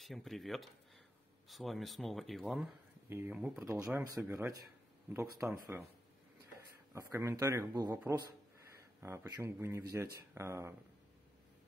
Всем привет! С вами снова Иван, и мы продолжаем собирать док-станцию. В комментариях был вопрос, а, почему бы не взять а,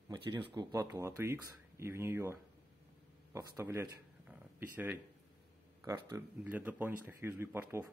материнскую плату ATX и в нее повставлять а, PCI карты для дополнительных USB портов.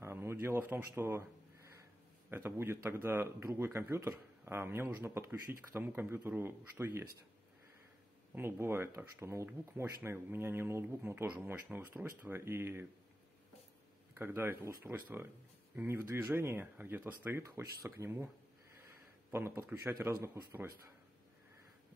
Но дело в том, что это будет тогда другой компьютер, а мне нужно подключить к тому компьютеру, что есть. Ну, бывает так, что ноутбук мощный, у меня не ноутбук, но тоже мощное устройство, и когда это устройство не в движении, а где-то стоит, хочется к нему подключать разных устройств.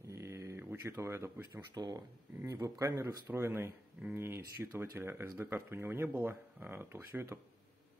И учитывая, допустим, что ни веб-камеры встроенной, ни считывателя SD-карт у него не было, а, то все это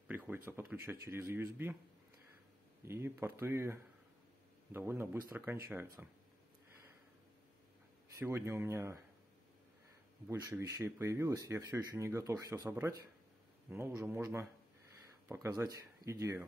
приходится подключать через USB, и порты довольно быстро кончаются. Сегодня у меня больше вещей появилось. Я все еще не готов все собрать, но уже можно показать идею.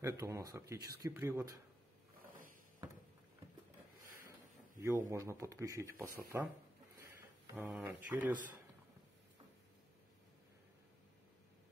Это у нас оптический привод. Его можно подключить по SATA а, через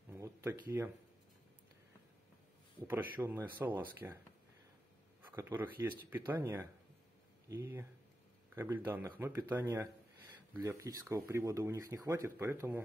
вот такие упрощенные салазки в которых есть питание и кабель данных. Но питания для оптического привода у них не хватит, поэтому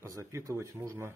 запитывать нужно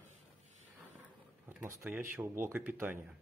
от настоящего блока питания.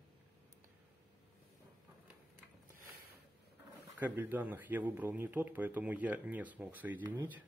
Кабель данных я выбрал не тот, поэтому я не смог соединить.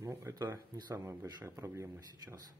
Но это не самая большая проблема сейчас.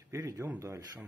Теперь идем дальше.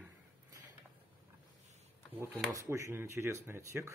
Вот у нас очень интересный отсек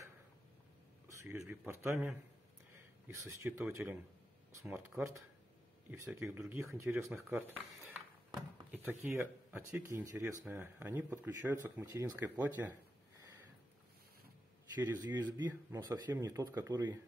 с USB-портами и со считывателем смарт-карт и всяких других интересных карт. И такие отсеки интересные, они подключаются к материнской плате через USB, но совсем не тот, который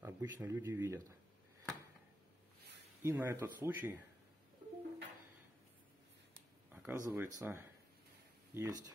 обычно люди видят. И на этот случай, оказывается, есть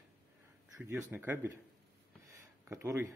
чудесный кабель, который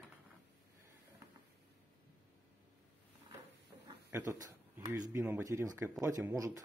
этот USB на материнской плате может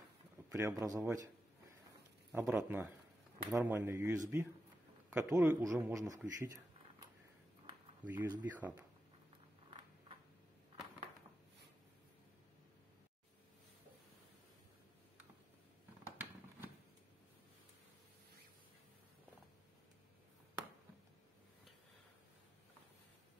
преобразовать обратно в нормальный USB, который уже можно включить в USB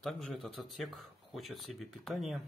Также этот отсек хочет себе питание.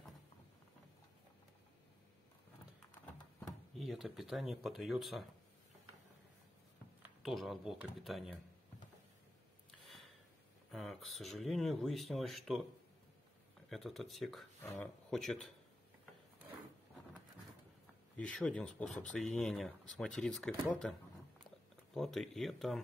И это питание подается тоже от блока питания. А, к сожалению, выяснилось, что этот отсек а, хочет еще один способ соединения с материнской платы, платы и это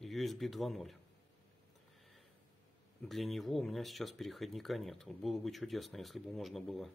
USB 2.0 для него у меня сейчас переходника нет. Было бы чудесно, если бы можно было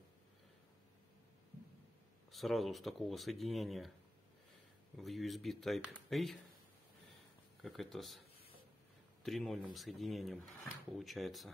сразу с такого соединения в USB Type-A, как это с тринольным соединением получается.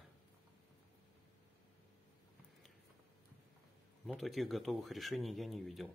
Но таких готовых решений я не видел.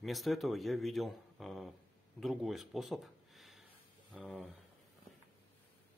Вместо этого я видел э, другой способ. Э,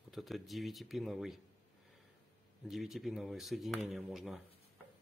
вот этот 9-пиновый 9-пиновые соединения можно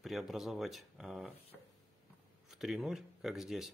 преобразовать а, в 3.0, как здесь.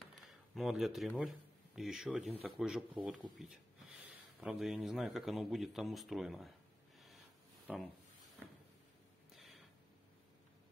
Ну а для 3.0 еще один такой же провод купить. Правда, я не знаю, как оно будет там устроено. Там,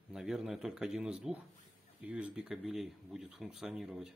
наверное, только один из двух USB кабелей будет функционировать.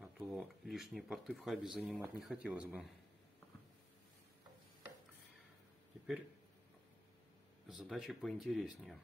А то лишние порты в хабе занимать не хотелось бы. Теперь задачи поинтереснее.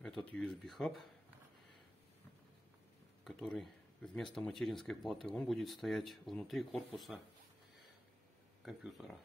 Этот USB хаб, который вместо материнской платы, он будет стоять внутри корпуса компьютера.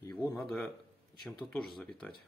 Его надо чем-то тоже запитать.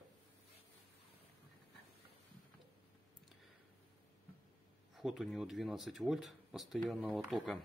Вход у него 12 вольт постоянного тока.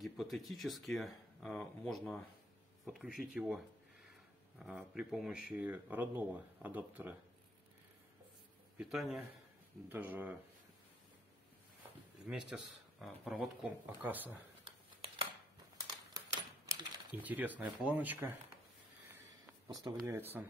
гипотетически можно подключить его при помощи родного адаптера питания, даже вместе с проводком Акаса. Интересная планочка поставляется.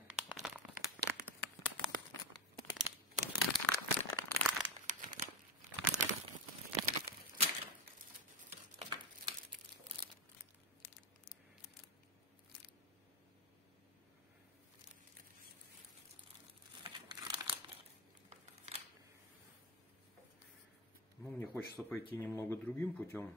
Ну, мне хочется пойти немного другим путем.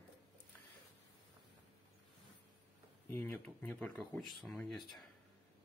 И не, не только хочется, но есть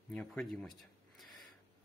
необходимость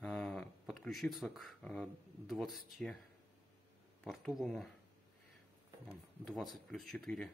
а, подключиться к 20-портовому 20 плюс 4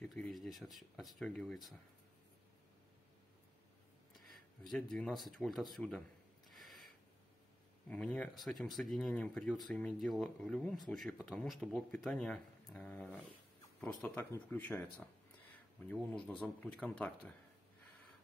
4 здесь отстегивается. Взять 12 вольт отсюда мне с этим соединением придется иметь дело в любом случае, потому что блок питания э, просто так не включается. У него нужно замкнуть контакты.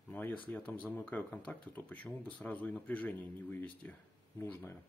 Ну а если я там замыкаю контакты, то почему бы сразу и напряжение не вывести нужное?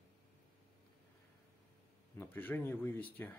Напряжение вывести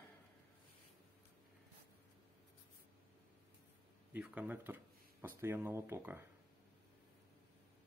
и в коннектор постоянного тока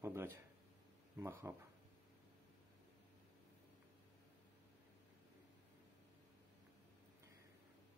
подать на хаб.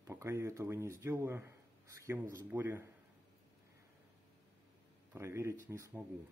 Пока я этого не сделаю, схему в сборе проверить не смогу.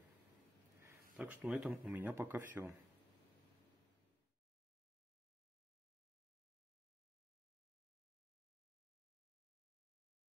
Так что на этом у меня пока все.